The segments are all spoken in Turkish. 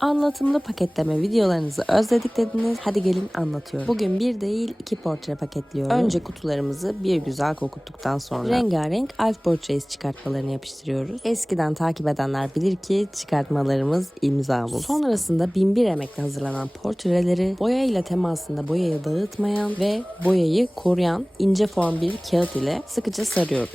Anlatımlı paketleme videolarınızı özledik dediniz. Hadi gelin anlatıyorum. Bugün bir değil iki portre paketliyorum. Önce kutularımızı bir güzel kokuttuktan sonra rengarenk Alf Portraits çıkartmalarını yapıştırıyoruz. Eskiden takip edenler bilir ki çıkartmalarımız imzalı. Sonrasında binbir emekle hazırlanan portreleri boyayla temasında boyayı dağıtmayan ve boyayı koruyan ince form bir kağıt ile sıkıca sarıyoruz.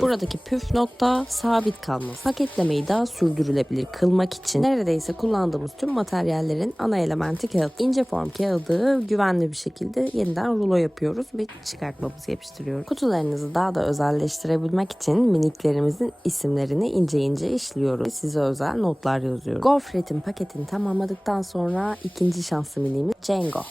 Buradaki püf nokta sabit kalması. Paketlemeyi daha sürdürülebilir kılmak için neredeyse kullandığımız tüm materyallerin ana elementi kağıt. İnce form kağıdı güvenli bir şekilde yeniden rulo yapıyoruz ve çıkartmamızı yapıştırıyoruz. Kutularınızı daha da özelleştirebilmek için miniklerimizin isimlerini ince ince işliyoruz. Size özel notlar yazıyoruz. Gofret'in paketini tamamladıktan sonra ikinci şanslı miniğimiz Django.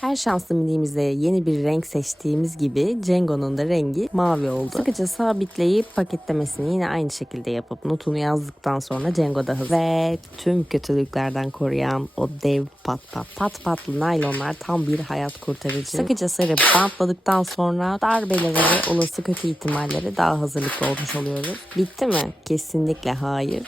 Her şanslı miniğimizde yeni bir renk seçtiğimiz gibi Django'nun da rengi mavi oldu. Sıkıca sabitleyip paketlemesini yine aynı şekilde yapıp notunu yazdıktan sonra Django da hazır. Ve tüm kötülüklerden koruyan o dev pat pat. Pat patlı naylonlar tam bir hayat kurtarıcı. Sıkıca sarıp bantladıktan sonra darbeleri ve olası kötü ihtimalleri daha hazırlıklı olmuş oluyoruz. Bitti mi? Kesinlikle hayır.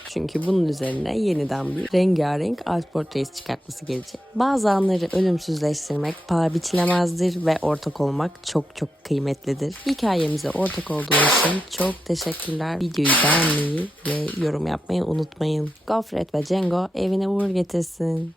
Çünkü bunun üzerine yeniden bir rengarenk alt portreyiz çıkartması gelecek. Bazı anları ölümsüzleştirmek paha biçilemezdir ve ortak olmak çok çok kıymetlidir. Hikayemize ortak olduğunuz için çok teşekkürler. Videoyu beğenmeyi ve yorum yapmayı unutmayın. Gofret ve Cengo evine uğur getirsin.